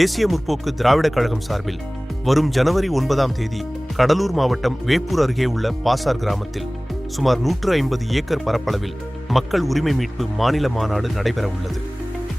தேசிய முற்போக்கு திராவிடக் கழகம் சார்பில் வரும் ஜனவரி ஒன்பதாம் தேதி கடலூர் மாவட்டம் வேப்பூர் அருகே உள்ள பாசார் கிராமத்தில் சுமார் நூற்று ஐம்பது ஏக்கர் பரப்பளவில் மக்கள் உரிமை மீட்பு மாநில மாநாடு நடைபெற உள்ளது.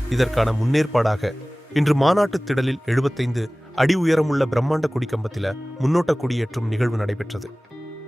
இதற்கான முன்னேற்பாடாக இன்று மாநாட்டுத் திடலில் எழுபத்தைந்து அடி உயரமுள்ள பிரம்மாண்ட கொடிக்கம்பத்தில முன்னோட்ட கொடியேற்றும் நிகழ்வு நடைபெற்றது.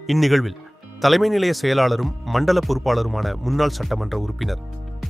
இந்நிகழ்வில் தலைமை நிலைய செயலாளரும் மண்டல பொறுப்பாளருமான முன்னாள் சட்டமன்ற உறுப்பினர்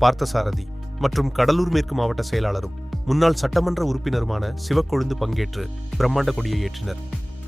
பார்த்தசாரதி மற்றும் கடலூர் மேற்கு மாவட்ட செயலாளரும் முன்னாள் சட்டமன்ற உறுப்பினருமான சிவக்கொழுந்து பங்கேற்று பிரம்மாண்ட கொடியை ஏற்றினர்.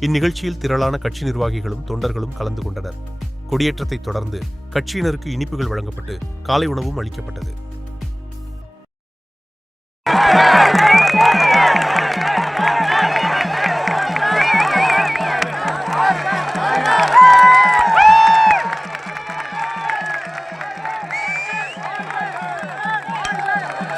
இந்நிகழ்ச்சியில் திரளான கட்சி நிர்வாகிகளும் தொண்டர்களும் கலந்து கொண்டனர். கொடியேற்றத்தை தொடர்ந்து கட்சியினருக்கு இனிப்புகள் வழங்கப்பட்டு காலை உணவும் அளிக்கப்பட்டது.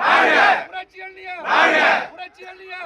புரட்சி அண்ணியா புரட்சி அண்ணியா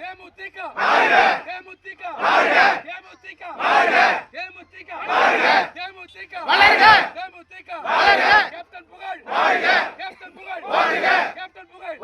தேமுதிக. தேமுதிக. தேமுதிக. தேமுதிக. தேமுதிக. தேமுதிக. கேப்டன் புகழ். கேப்டன் புகழ். கேப்டன் புகழ்.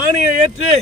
ஆணையை ஏற்று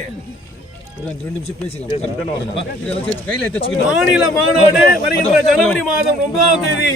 மாநில மாநாடு வருகின்ற ஜனவரி மாதம் ஒன்பதாம் தேதி.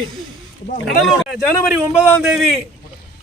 கடலூர் ஜனவரி ஒன்பதாம் தேதி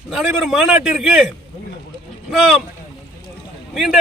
நடைபெறும் மாநாட்டிற்கு நாம் நீண்ட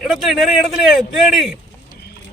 இடத்தை நிறைய இடத்திலே தேடி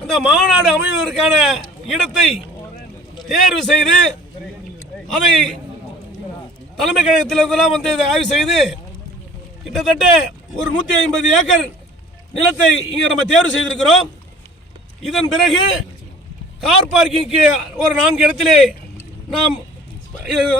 அந்த மாநாடு அமைவதற்கான இடத்தை தேர்வு செய்து அதை தலைமை கழகத்திலிருந்தெல்லாம் வந்து ஆய்வு செய்து கிட்டத்தட்ட ஒரு நூத்தி ஐம்பது ஏக்கர் நிலத்தை இங்கே நம்ம தேர்வு செய்திருக்கிறோம். இதன் பிறகு கார் பார்க்கிங்க்கு ஒரு நான்கு இடத்திலே நாம்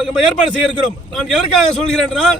நம்ம ஏற்பாடு செய்ய இருக்கிறோம் நான் எதற்காக சொல்கிறேன் என்றால்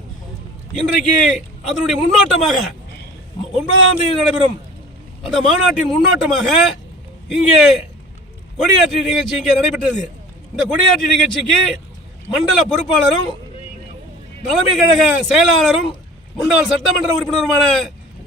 இன்றைக்கு அதனுடைய முன்னோட்டமாக ஒன்பதாம் தேதி நடைபெறும் அந்த மாநாட்டின் முன்னோட்டமாக இங்கே கொடியாற்றி நிகழ்ச்சி இங்கே நடைபெற்றது. இந்த கொடியாற்றி நிகழ்ச்சிக்கு மண்டல பொறுப்பாளரும் தலைமை கழக செயலாளரும் முன்னாள் சட்டமன்ற உறுப்பினருமான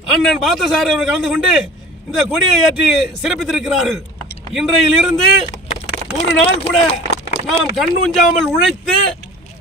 அண்ணன் பார்த்தசாரி அவர்கள் கலந்து கொண்டு இந்த கொடியை ஏற்றி சிறப்பித்திருக்கிறார்கள். இன்றையிலிருந்து ஒரு நாள் கூட நாம் கண்ணுஞ்சாமல் உழைத்து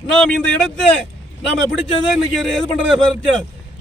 நாம் இந்த இடத்தை நாம் பிடிச்சதை இன்னைக்கு ஒரு இது பண்றதை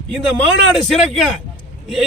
இந்த மாநாடு சிறக்க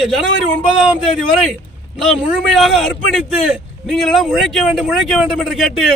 ஜனவரி ஒன்பதாம் தேதி வரை நாம் முழுமையாக அர்ப்பணித்து நீங்கள் எல்லாம் உழைக்க வேண்டும் உழைக்க வேண்டும் என்று கேட்டு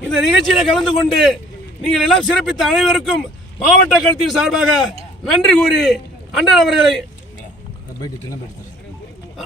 இந்த நிகழ்ச்சியில் கலந்து கொண்டு நீங்கள் எல்லாம் சிறப்பித்த அனைவருக்கும் மாவட்ட கழகத்தின் சார்பாக நன்றி கூறி அண்ணன் அவர்களை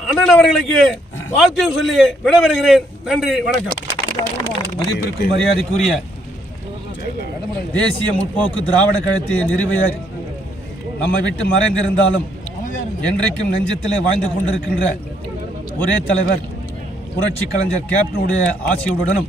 அண்ணன் அவர்களுக்கு வாழ்த்தையும் சொல்லி விடைபெறுகிறேன். நன்றி வணக்கம். மதிப்பிற்கும் மரியாதைக்குரிய தேசிய முற்போக்கு திராவிட கழகத்தை நிறுவியர் நம்மை விட்டு மறைந்திருந்தாலும் என்றைக்கும் நெஞ்சத்திலே வாழ்ந்து கொண்டிருக்கின்ற ஒரே தலைவர் புரட்சி கலைஞர் கேப்டனுடைய ஆசியுடனும்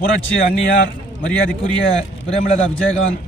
புரட்சி அந்நியார் மரியாதைக்குரிய பிரேமலதா விஜயகாந்த்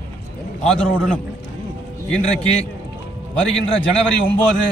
ஆதரவுடனும் இன்றைக்கு வருகின்ற ஜனவரி ஒம்பது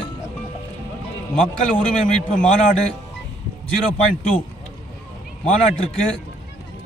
மக்கள் உரிமை மீட்பு மாநாடு ஜீரோ பாயிண்ட் டூ மாநாட்டிற்கு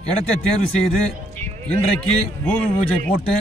இடத்தை தேர்வு செய்து இன்றைக்கு பூமி பூஜை போட்டு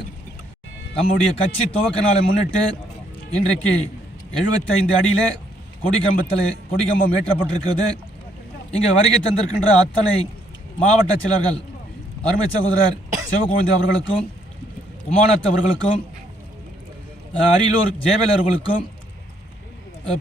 நம்முடைய கட்சி துவக்க நாளை முன்னிட்டு இன்றைக்கு எழுபத்தைந்து அடியில் கொடிக்கம்பத்தில் கொடிக்கம்பம் ஏற்றப்பட்டிருக்கிறது. இங்கே வருகை தந்திருக்கின்ற அத்தனை மாவட்ட செயலர்கள் அருமை சகோதரர் சிவகோவிந்த் அவர்களுக்கும் உமானத் அவர்களுக்கும் அரியலூர் ஜெயவேல் அவர்களுக்கும்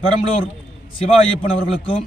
பெரம்பலூர் சிவா ஐயப்பன் அவர்களுக்கும்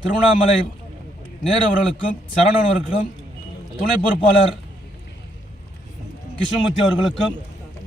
திருவண்ணாமலை நேரு அவர்களுக்கும் சரவணன் அவர்களுக்கும் துணை பொறுப்பாளர் கிருஷ்ணமூர்த்தி அவர்களுக்கும்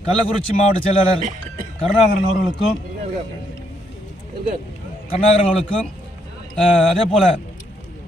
கள்ளக்குறிச்சி மாவட்ட செயலாளர் கருணாகரன் அவர்களுக்கும் கருணாகரன் அவர்களுக்கும் அதே போல்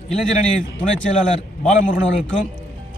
இளைஞரணி துணை செயலாளர் பாலமுருகன் அவர்களுக்கும்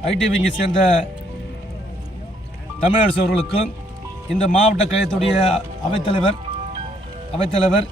ஐடிவிங்கை சேர்ந்த தமிழரசு அவர்களுக்கும் இந்த மாவட்ட கழகத்துடைய அவைத்தலைவர் அவைத்தலைவர்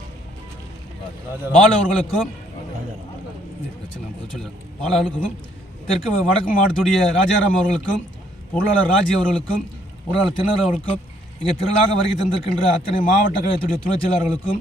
பாலு அவர்களுக்கும் பாலு அவர்களுக்கும் தெற்கு வடக்கு மாவட்டத்துடைய ராஜாராம் அவர்களுக்கும் பொருளாளர் ராஜி அவர்களுக்கும் பொருளாளர் திணர் அவர்களுக்கும் இங்கே திரளாக வருகை தந்திருக்கின்ற அத்தனை மாவட்ட கழகத்துடைய துணைச் செயலாளர்களுக்கும்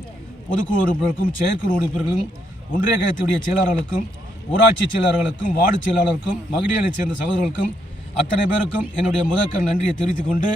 பொதுக்குழு உறுப்பினருக்கும் செயற்குழு உறுப்பினர்களும் ஒன்றிய கழகத்துடைய செயலாளர்களுக்கும் ஊராட்சி செயலாளர்களுக்கும் வார்டு செயலாளருக்கும் மகளிர் சேர்ந்த சகோதரர்களுக்கும் அத்தனை பேருக்கும் என்னுடைய முதற்கண் நன்றியை தெரிவித்துக் கொண்டு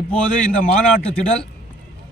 இப்போது இந்த மாநாட்டு திடல்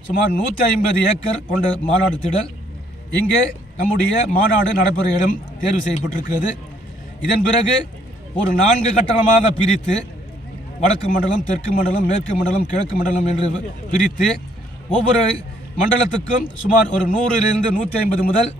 சுமார் நூற்றி ஐம்பது ஏக்கர் கொண்ட மாநாட்டு திடல் இங்கே நம்முடைய மாநாடு நடைபெற இடம் தேர்வு செய்யப்பட்டிருக்கிறது. இதன் பிறகு ஒரு நான்கு கட்டணமாக பிரித்து வடக்கு மண்டலம் தெற்கு மண்டலம் மேற்கு மண்டலம் கிழக்கு மண்டலம் என்று பிரித்து ஒவ்வொரு மண்டலத்துக்கும் சுமார் ஒரு நூறிலிருந்து நூற்றி ஐம்பது முதல்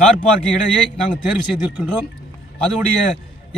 கார் பார்க்கிங் இடையே நாங்கள் தேர்வு செய்திருக்கின்றோம். அதனுடைய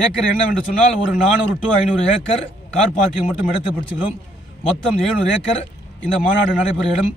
ஏக்கர் என்னவென்று சொன்னால் ஒரு நானூறு டு ஐநூறு ஏக்கர் கார் பார்க்கிங் மட்டும் இடத்தை பிடிச்சிக்கிறோம். மொத்தம் எழுநூறு ஏக்கர் இந்த மாநாடு நடைபெற இடம்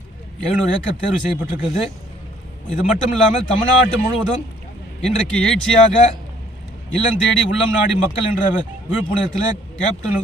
எழுநூறு ஏக்கர் தேர்வு செய்யப்பட்டிருக்கிறது. இது மட்டும் இல்லாமல் தமிழ்நாட்டு முழுவதும் இன்றைக்கு எழுச்சியாக இல்லம் தேடி உள்ளம் நாடி மக்கள் என்ற விழிப்புணர்வத்தில் கேப்டன்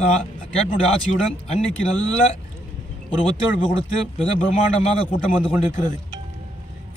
கேப்டனுடைய ஆட்சியுடன் அன்னைக்கு நல்ல ஒரு ஒத்துழைப்பு கொடுத்து மிக பிரம்மாண்டமாக கூட்டம் வந்து கொண்டிருக்கிறது.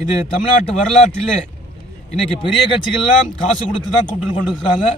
இது தமிழ்நாட்டு வரலாற்றிலே இன்றைக்கி பெரிய கட்சிகள்லாம் காசு கொடுத்து தான் கூப்பிட்டு கொண்டிருக்கிறாங்க.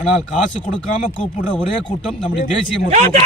ஆனால் காசு கொடுக்காம கூப்பிடுற ஒரே கூட்டம் நம்முடைய தேசிய முற்போக்கு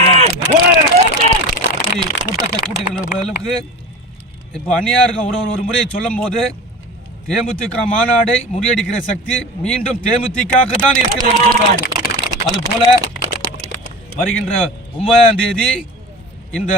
கூட்டி கூட்டத்தை கூட்டுகின்ற அளவுக்கு இப்போ அந்நியாருக்கு ஒரு ஒரு- முறையை சொல்லும்போது தேமுதிக மாநாடை முறியடிக்கிற சக்தி மீண்டும் தேமுதிகவுக்கு தான் இருக்கிறது என்று அதுபோல் வருகின்ற ஒன்பதாம் தேதி இந்த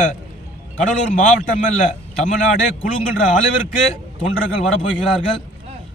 கடலூர் மாவட்டம் அல்ல தமிழ்நாடே குலுங்குன்ற அளவிற்கு தொண்டர்கள் வரப்போகிறார்கள்.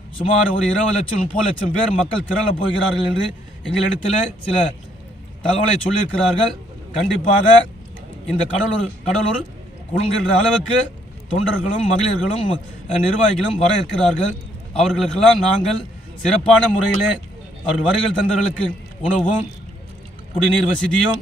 சுமார் ஒரு இருபது லட்சம் முப்பது லட்சம் பேர் மக்கள் திரளப் போகிறார்கள் என்று எங்களிடத்தில் சில தகவலை சொல்லியிருக்கிறார்கள். கண்டிப்பாக இந்த கடலூர் கடலூர் குலுங்குகின்ற அளவுக்கு தொண்டர்களும் மகளிர்களும் நிர்வாகிகளும் வர இருக்கிறார்கள். அவர்களுக்கெல்லாம் நாங்கள் சிறப்பான முறையிலே அவர்கள் வருகை தந்தவர்களுக்கு உணவும் குடிநீர் வசதியும்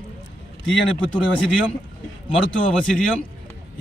தீயணைப்புத்துறை வசதியும் மருத்துவ வசதியும்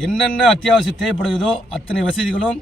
என்னென்ன அத்தியாவசியம் தேவைப்படுகிறதோ அத்தனை வசதிகளும்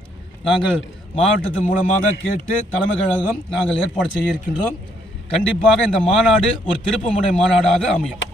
நாங்கள் மாவட்டத்தின் மூலமாக கேட்டு தலைமை கழகம் நாங்கள் ஏற்பாடு செய்ய இருக்கின்றோம் கண்டிப்பாக இந்த மாநாடு ஒரு திருப்புமுனை மாநாடாக அமையும்.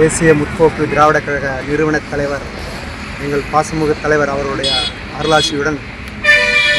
தேசிய முற்போக்கு திராவிட கழக நிறுவனத் தலைவர் எங்கள் பாசமுக தலைவர் அவருடைய அருளாசியுடன்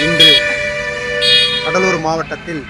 இன்று கடலூர் மாவட்டத்தில்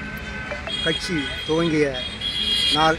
கட்சி துவங்கிய நாள்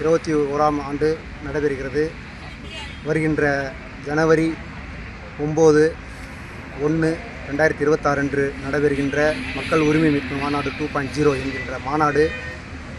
இருபத்தி ஓராம் ஆண்டு நடைபெறுகிறது. வருகின்ற ஜனவரி ஒம்பது ஒன்று ரெண்டாயிரத்தி இருபத்தாறு அன்று நடைபெறுகின்ற மக்கள் உரிமை மீட்பு மாநாடு டூ பாயிண்ட் ஜீரோ என்கின்ற மாநாடு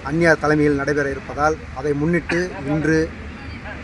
அந்நியார் தலைமையில் நடைபெற இருப்பதால் அதை முன்னிட்டு இன்று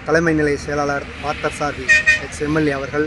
தலைமை நிலைய செயலாளர் பார்த்தர் சாதி எக்ஸ் எம்எல்ஏ அவர்கள்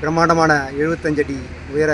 பிரம்மாண்டமான 75 அடி உயர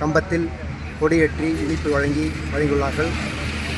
கம்பத்தில் கொடியேற்றி இனிப்பு வழங்கி வழங்கியுள்ளார்கள்.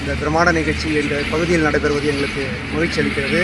இந்த பிரமாண்ட நிகழ்ச்சி இந்த பகுதியில் நடைபெறுவது எங்களுக்கு மகிழ்ச்சி அளிக்கிறது.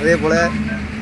அதே போல்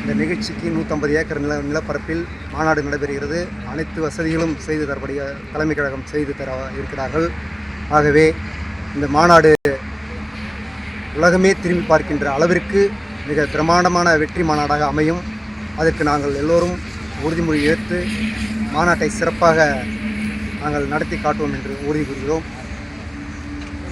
இந்த நிகழ்ச்சிக்கு நூற்றம்பது ஏக்கர் நில நிலப்பரப்பில் மாநாடு நடைபெறுகிறது. அனைத்து வசதிகளும் செய்து தரப்படிய தலைமை கழகம் செய்து தர இருக்கிறார்கள். ஆகவே இந்த மாநாடு உலகமே திரும்பி பார்க்கின்ற அளவிற்கு மிக பிரமாண்டமான வெற்றி மாநாடாக அமையும். அதற்கு நாங்கள் எல்லோரும் உறுதிமொழி ஏற்று மாநாட்டை சிறப்பாக நாங்கள் நடத்தி காட்டுவோம் என்று உறுதி கூறுகிறோம்.